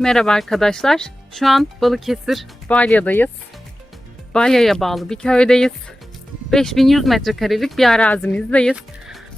Merhaba arkadaşlar. Şu an Balıkesir Balya'dayız. Balya'ya bağlı bir köydeyiz. 5100 metrekarelik bir arazimizdeyiz.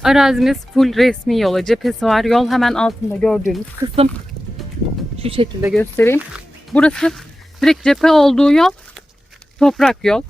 Arazimiz full resmi yola cephesi var. Yol hemen altında gördüğünüz kısım. Şu şekilde göstereyim. Burası direkt cephe olduğu yol toprak yol.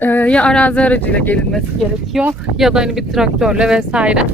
Ee, ya arazi aracıyla gelinmesi gerekiyor ya da hani bir traktörle vesaire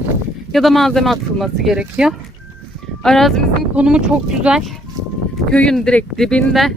ya da malzeme atılması gerekiyor. Arazimizin konumu çok güzel. Köyün direkt dibinde.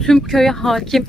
Tüm köye hakim.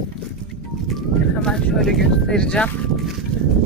Hemen şöyle göstereceğim.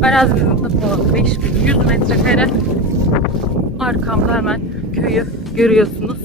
Arazimizin tapu 5100 metrekare. Arkamda hemen köyü görüyorsunuz.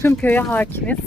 Tüm köye hakimiz.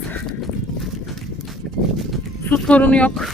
Su sorunu yok.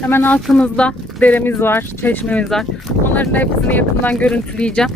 Hemen altımızda deremiz var, çeşmemiz var. Onların hepsini yakından görüntüleyeceğim.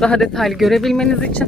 Daha detaylı görebilmeniz için.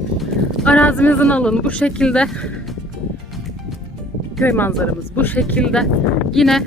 Arazimizin alanı bu şekilde. Köy manzaramız bu şekilde. Yine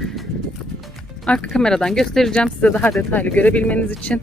arka kameradan göstereceğim size daha detaylı görebilmeniz için.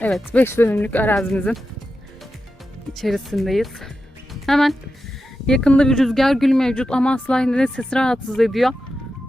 Evet 5 dönümlük arazimizin içerisindeyiz. Hemen yakında bir rüzgar gül mevcut ama asla yine sesi rahatsız ediyor.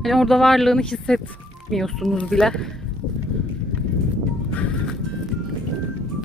Yani orada varlığını hissetmiyorsunuz bile.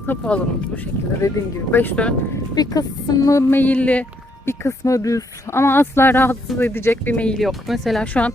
Tapu alanımız bu şekilde dediğim gibi 5 dönüm. Bir kısmı meyilli, bir kısmı düz ama asla rahatsız edecek bir meyil yok. Mesela şu an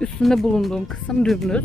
üstünde bulunduğum kısım dümdüz.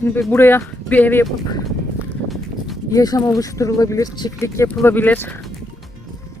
Şimdi buraya bir ev yapıp yaşam oluşturulabilir, çiftlik yapılabilir.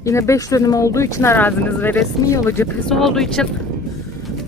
Yine 5 dönüm olduğu için araziniz ve resmi yolu cephesi olduğu için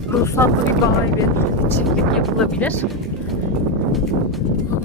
ruhsatlı bir bağ evi, çiftlik yapılabilir.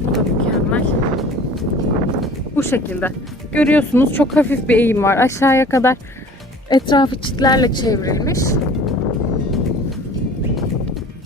Bu da mükemmel. Bu şekilde. Görüyorsunuz çok hafif bir eğim var. Aşağıya kadar etrafı çitlerle çevrilmiş.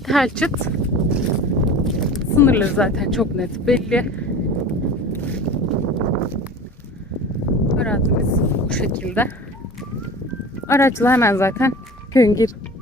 Tel çıt. Sınırları zaten çok net belli. Arazimiz bu şekilde. Araçla hemen zaten köyün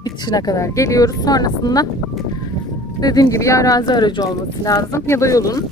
bitişine kadar geliyoruz. Sonrasında dediğim gibi ya arazi aracı olması lazım ya da yolun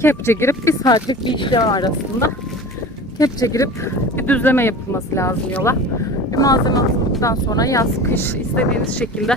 kepçe girip bir saatlik işlem arasında kepçe girip bir düzleme yapılması lazım yola. Bir malzeme atıldıktan sonra yaz, kış istediğiniz şekilde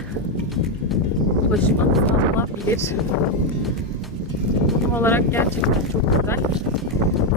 ulaşıma sağlanabilir. Konum olarak gerçekten çok güzel.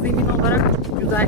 Zemin olarak çok güzel.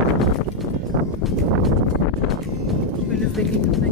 Göstereyim size.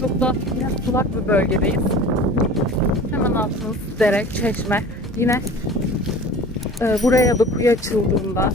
Çok da biraz sulak bir bölgedeyiz. Hemen altımız dere, çeşme. Yine e, buraya da kuyu açıldığında,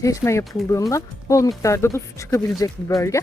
çeşme yapıldığında bol miktarda da su çıkabilecek bir bölge.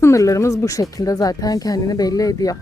Sınırlarımız bu şekilde zaten kendini belli ediyor.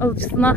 Alıcısına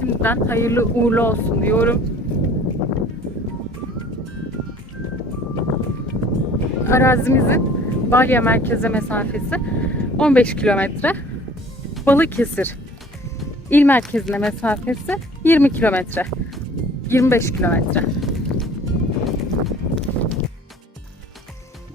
şimdiden hayırlı uğurlu olsun diyorum. Arazimizin Balya merkeze mesafesi 15 kilometre. Balıkesir il merkezine mesafesi 20 kilometre. 25 kilometre.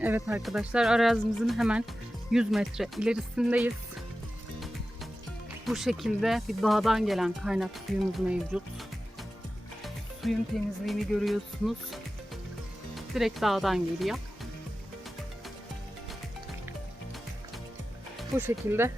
Evet arkadaşlar arazimizin hemen 100 metre ilerisindeyiz. Bu şekilde bir dağdan gelen kaynak suyumuz mevcut. Suyun temizliğini görüyorsunuz. Direkt dağdan geliyor. Bu şekilde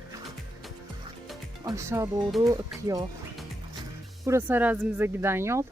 aşağı doğru akıyor. Burası arazimize giden yol.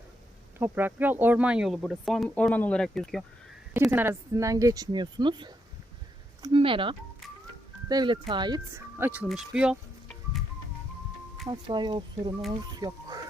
Toprak yol. Orman yolu burası. Orm- Orman olarak gözüküyor. Kimsenin arazisinden geçmiyorsunuz. Mera. Devlete ait açılmış bir yol. Asla yol sorunumuz yok.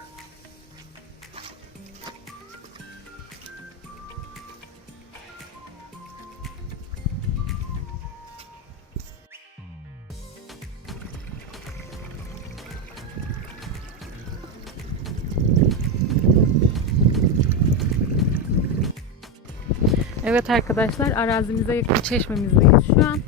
Evet arkadaşlar arazimize yakın çeşmemizdeyiz şu an.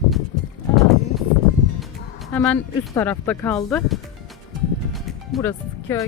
Hemen üst tarafta kaldı. Burası köy.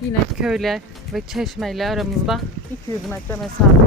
Yine köyle ve çeşmeyle aramızda 200 metre mesafe.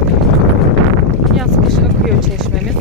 Yaz kış akıyor çeşmemiz.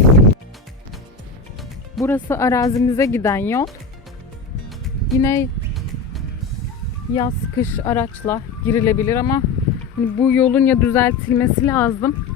Burası arazimize giden yol. Yine yaz kış araçla girilebilir ama bu yolun ya düzeltilmesi lazım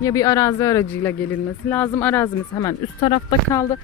ya bir arazi aracıyla gelinmesi lazım. Arazimiz hemen üst tarafta kaldı.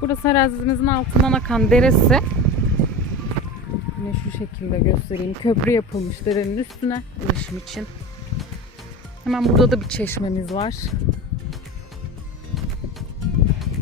Burası arazimizin altından akan deresi. Yine şu şekilde göstereyim. Köprü yapılmış derenin üstüne ulaşım için. Hemen burada da bir çeşmemiz var.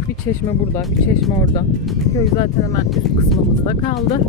Bir çeşme burada, bir çeşme orada. Köy zaten hemen üst kısmımızda kaldı.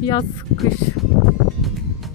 Yaz, kış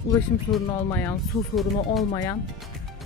ulaşım sorunu olmayan, su sorunu olmayan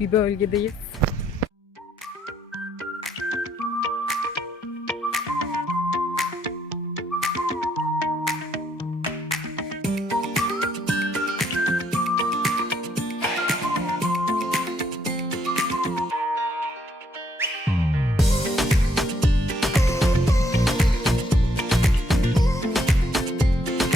bir bölgedeyiz.